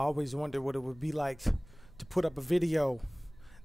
always wondered what it would be like to put up a video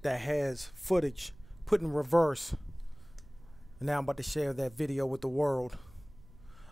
that has footage put in reverse. And now I'm about to share that video with the world.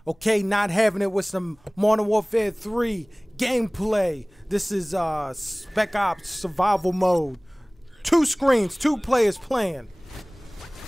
Okay, not having it with some Modern Warfare 3 gameplay. This is uh, Spec Ops survival mode. Two screens, two players playing.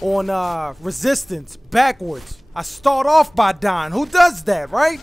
On uh, Resistance, backwards. I start off by dying. Who does that, right?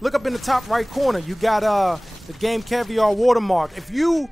Look up in the top right corner. You got uh, the Game Caviar watermark. If you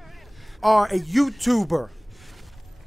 are a YouTuber,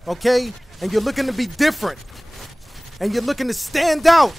okay, and you're looking to be different, and you're looking to stand out,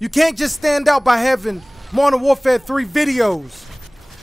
you can't just stand out by having Modern Warfare 3 videos.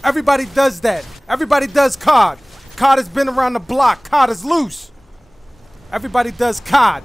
Everybody does that. Everybody does COD. COD has been around the block. COD is loose. Everybody does COD.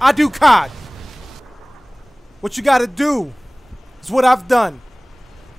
I do COD. What you gotta do is what I've done.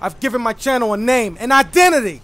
I've given my channel a name, an identity.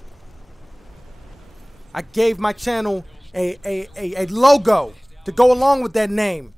I gave my channel a, a, a, a logo to go along with that name.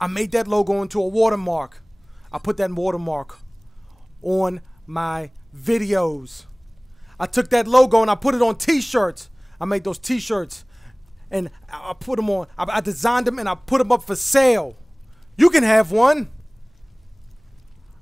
I made that logo into a watermark. I put that watermark on my videos. I took that logo and I put it on t-shirts. I made those t-shirts and I put them on. I designed them and I put them up for sale. You can have one.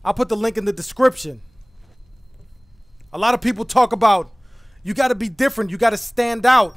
I'll put the link in the description. A lot of people talk about you got to be different. You got to stand out.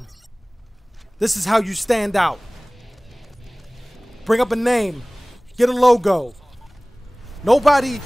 This is how you stand out. Bring up a name. Get a logo. Nobody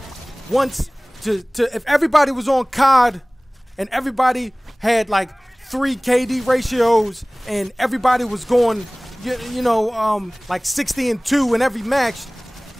wants to, to if everybody was on COD and everybody had like three KD ratios and everybody was going, you, you know, um, like 60 and 2 in every match,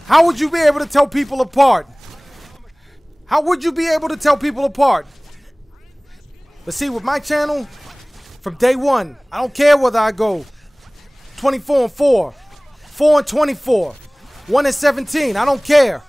how would you be able to tell people apart? How would you be able to tell people apart? But see, with my channel, from day one, I don't care whether I go 24 and 4, 4 and 24, 1 and 17. I don't care.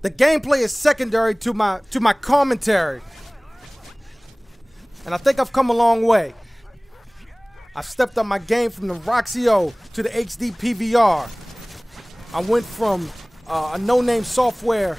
The gameplay is secondary to my to my commentary. And I think I've come a long way. I've stepped up my game from the Roxio to the HD PVR. I went from uh, a no-name software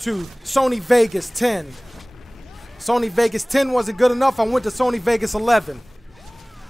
to Sony Vegas 10. Sony Vegas 10 wasn't good enough. I went to Sony Vegas 11.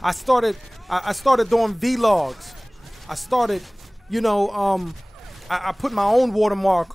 I started I, started doing vlogs. I started, you know, um, I, I put my own watermark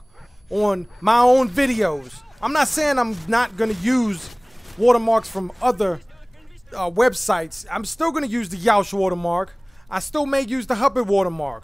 on my own videos. I'm not saying I'm not gonna use watermarks from other uh, websites. I'm still gonna use the Yaush watermark. I still may use the Hubbard watermark.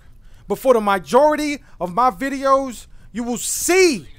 But for the majority of my videos, you will see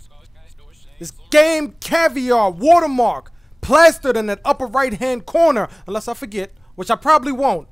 this game caviar watermark plastered in that upper right hand corner, unless I forget, which I probably won't.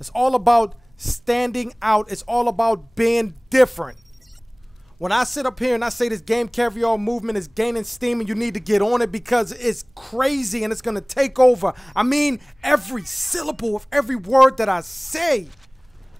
It's all about standing out. It's all about being different. When I sit up here and I say this game caviar movement is gaining steam and you need to get on it because it's crazy and it's going to take over. I mean every syllable of every word that I say.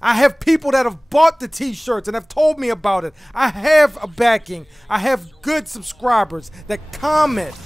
I have people that have bought the t-shirts and have told me about it. I have a backing. I have good subscribers that comment.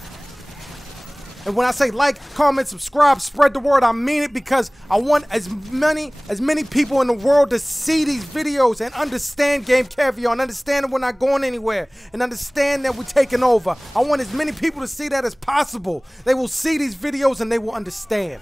And when I say like, comment, subscribe, spread the word, I mean it because I want as many as many people in the world to see these videos and understand Game Caviar and understand that we're not going anywhere and understand that we're taking over. I want as many people to see that as possible. They will see these videos and they will understand.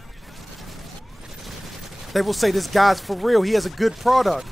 They will say this guy's for real. He has a good product.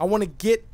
I want to get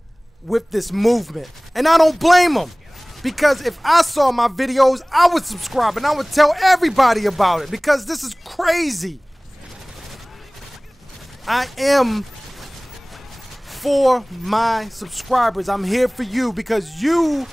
with this movement. And I don't blame them. Because if I saw my videos, I would subscribe and I would tell everybody about it because this is crazy. I am for my subscribers. I'm here for you because you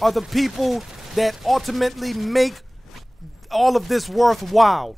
are the people that ultimately make all of this worthwhile.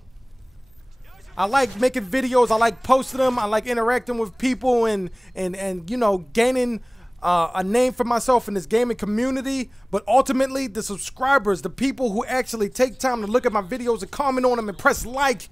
I like making videos. I like posting them. I like interacting with people and and and you know gaining uh, a name for myself in this gaming community. But ultimately, the subscribers, the people who actually take time to look at my videos and comment on them and press like,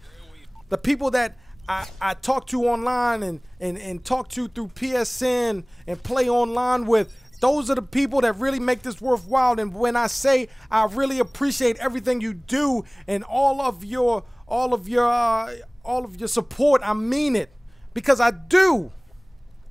the people that I, I talk to online and, and, and talk to through PSN and play online with, those are the people that really make this worthwhile. And when I say I really appreciate everything you do and all of your all of your uh, all of your support. I mean it because I do.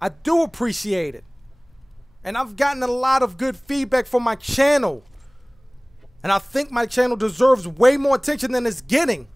I do appreciate it. And I've gotten a lot of good feedback from my channel. And I think my channel deserves way more attention than it's getting.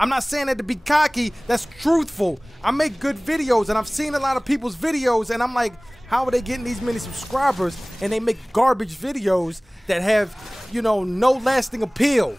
I'm not saying that to be cocky, that's truthful. I make good videos and I've seen a lot of people's videos and I'm like, how are they getting these many subscribers and they make garbage videos that have, you know, no lasting appeal?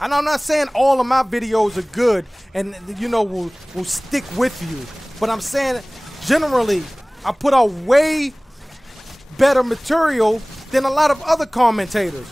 And I'm not saying all of my videos are good and, you know, will, will stick with you. But I'm saying generally, I put out way better material than a lot of other commentators.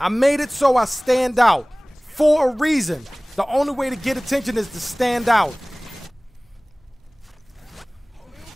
I made it so I stand out for a reason. The only way to get attention is to stand out.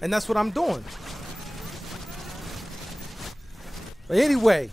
And that's what I'm doing. But anyway,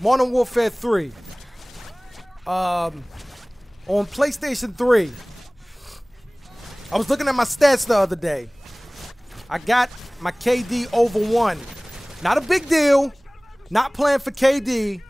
Modern Warfare 3. Um, on PlayStation 3, I was looking at my stats the other day. I got my KD over one. Not a big deal. Not playing for KD,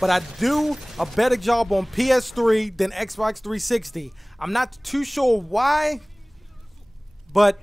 but I do a better job on PS3 than Xbox 360. I'm not too sure why, but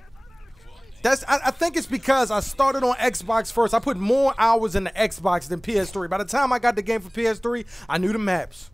that's I, I, think it's because I started on Xbox first. I put more hours in the Xbox than PS3. By the time I got the game for PS3, I knew the maps.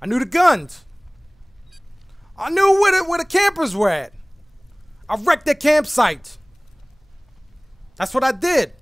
I knew the guns. I knew where the, where the campers were at. I wrecked their campsite. That's what I did.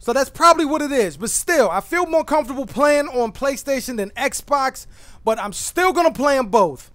So that's probably what it is. But still, I feel more comfortable playing on PlayStation than Xbox, but I'm still going to play them both.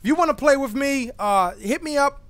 If you want to play with me, uh, hit me up.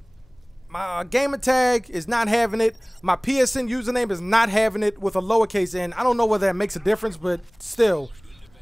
My uh, gamer tag is not having it. My PSN username is not having it with a lowercase n. I don't know whether that makes a difference, but still,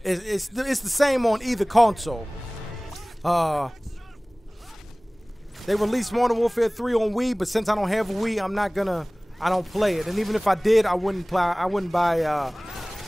it's, it's, it's the same on either console. Uh, they released Modern Warfare 3 on Wii, but since I don't have a Wii, I'm not to I don't play it. And even if I did, I wouldn't play. I wouldn't buy. Uh,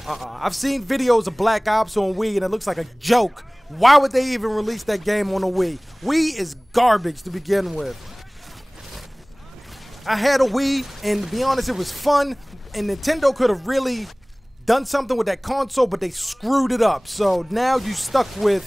uh-uh. I've seen videos of Black Ops on Wii, and it looks like a joke. Why would they even release that game on a Wii? Wii is garbage to begin with. I had a Wii, and to be honest, it was fun. And Nintendo could have really done something with that console, but they screwed it up. So now you stuck with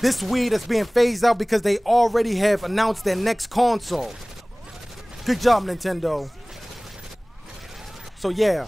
this Wii that's being phased out because they already have announced their next console. Good job, Nintendo. So yeah,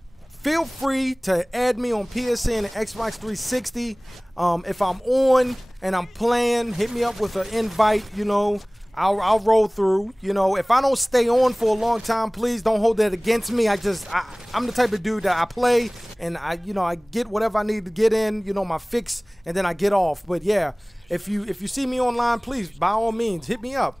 feel free to add me on PSN and Xbox 360. Um, if I'm on and I'm playing, hit me up with an invite. You know, I'll, I'll roll through. You know, if I don't stay on for a long time, please don't hold that against me. I just, I, I'm the type of dude that I play and I, you know, I get whatever I need to get in. You know, my fix, and then I get off. But yeah, if you if you see me online, please by all means hit me up.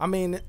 I mean,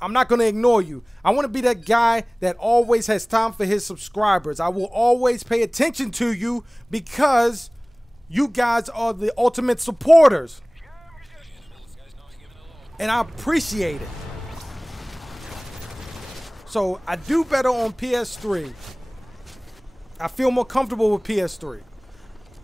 I'm not going to ignore you. I want to be that guy that always has time for his subscribers. I will always pay attention to you because you guys are the ultimate supporters. And I appreciate it. So I do better on PS3. I feel more comfortable with PS3.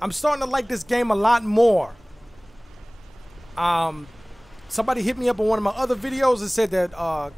I'm starting to like this game a lot more. Um, somebody hit me up on one of my other videos and said that uh,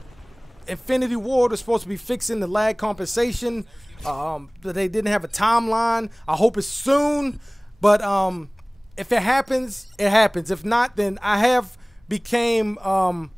Infinity Ward is supposed to be fixing the lag compensation. Um, they didn't have a timeline. I hope it's soon. But um, if it happens, it happens. If not, then I have became um,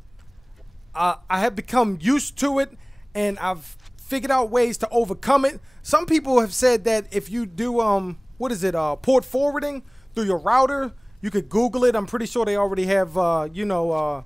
uh, I have become used to it, and I've figured out ways to overcome it. Some people have said that if you do um, what is it, uh, port forwarding through your router, you could Google it. I'm pretty sure they already have, uh, you know, uh,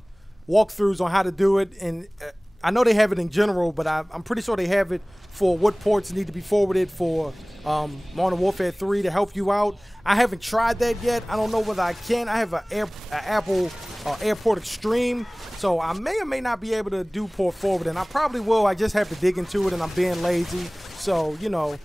walkthroughs on how to do it. And uh, I know they have it in general, but I, am pretty sure they have it for what ports need to be forwarded for um, Modern Warfare 3 to help you out. I haven't tried that yet. I don't know whether I can. I have an Air, Apple uh, Airport Extreme, so I may or may not be able to do port forward, and I probably will. I just have to dig into it, and I'm being lazy. So, you know,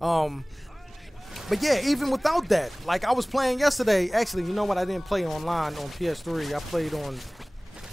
um, but yeah, even without that, like I was playing yesterday. Actually, you know what? I didn't play online on PS3. I played on.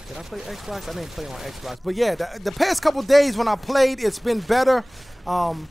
Did I play Xbox? I didn't play on Xbox. But yeah, the, the past couple days when I played, it's been better. Um,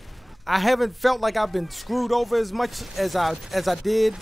I haven't felt like I've been screwed over as much as I as I did.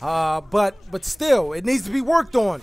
Uh, but but still, it needs to be worked on.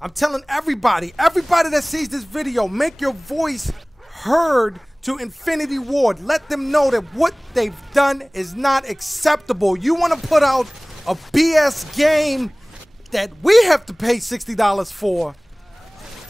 I'm telling everybody, everybody that sees this video, make your voice heard to Infinity Ward. Let them know that what they've done is not acceptable. You want to put out a BS game that we have to pay $60 for.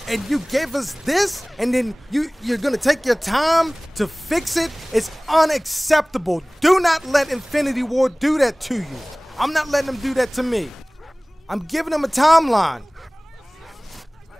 And you gave us this and then you you're gonna take your time to fix it it's unacceptable. Do not let Infinity Ward do that to you. I'm not letting them do that to me. I'm giving them a timeline.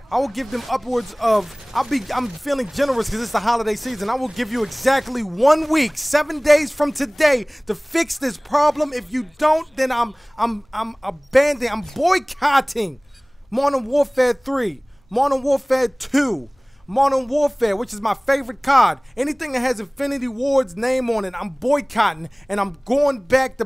I will give them upwards of I'll be I'm feeling generous because it's the holiday season. I will give you exactly one week, seven days from today to fix this problem. If you don't, then I'm I'm I'm abandoning, I'm boycotting Modern Warfare 3, Modern Warfare 2, Modern Warfare, which is my favorite card. Anything that has Infinity Ward's name on it, I'm boycotting and I'm going back to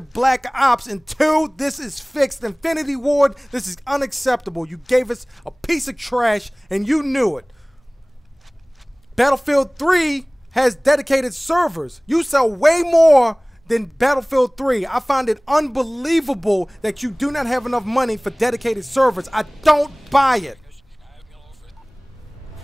Black Ops until this is fixed. Infinity Ward, this is unacceptable. You gave us a piece of trash and you knew it. Battlefield 3 has dedicated servers. You sell way more than Battlefield 3. I find it unbelievable that you do not have enough money for dedicated servers. I don't buy it.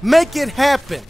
Make it happen.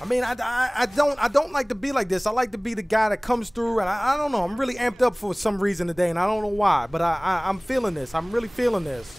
I mean, I, I, I, don't I don't like to be like this. I like to be the guy that comes through, and I, I don't know. I'm really amped up for some reason today, and I don't know why, but I, I I'm feeling this. I'm really feeling this.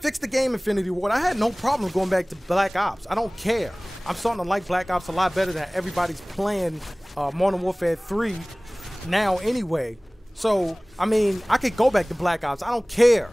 Fix the game, Infinity Ward. I had no problem going back to Black Ops. I don't care. I'm starting to like Black Ops a lot better than everybody's playing uh, Modern Warfare 3 now anyway. So, I mean, I could go back to Black Ops. I don't care.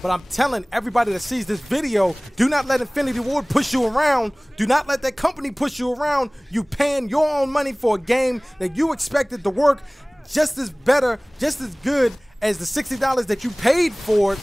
But I'm telling everybody that sees this video, do not let Infinity Ward push you around. Do not let that company push you around. You paying your own money for a game that you expected to work just as better, just as good as the $60 that you paid for it.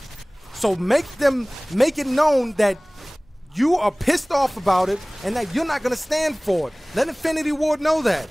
So make them make it known that you are pissed off about it and that you're not going to stand for it. Let Infinity Ward know that.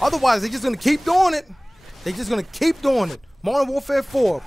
Otherwise, they're just going to keep doing it. They're just to keep doing it. Modern Warfare 4.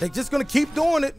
They're just to keep doing it.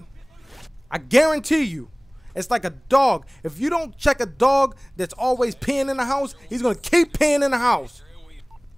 I guarantee you. It's like a dog. If you don't check a dog that's always peeing in the house, he's to keep peeing in the house.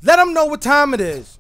Let him know what time it is.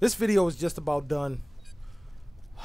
This video is just about done.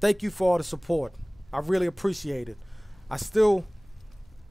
Thank you for all the support. I really appreciate it. I still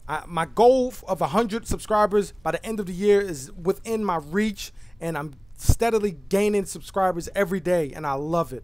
I, my goal of 100 subscribers by the end of the year is within my reach, and I'm steadily gaining subscribers every day, and I love it.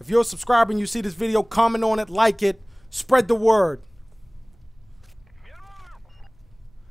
If you're a subscriber and you see this video, comment on it, like it, spread the word.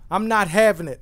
I'm not having it.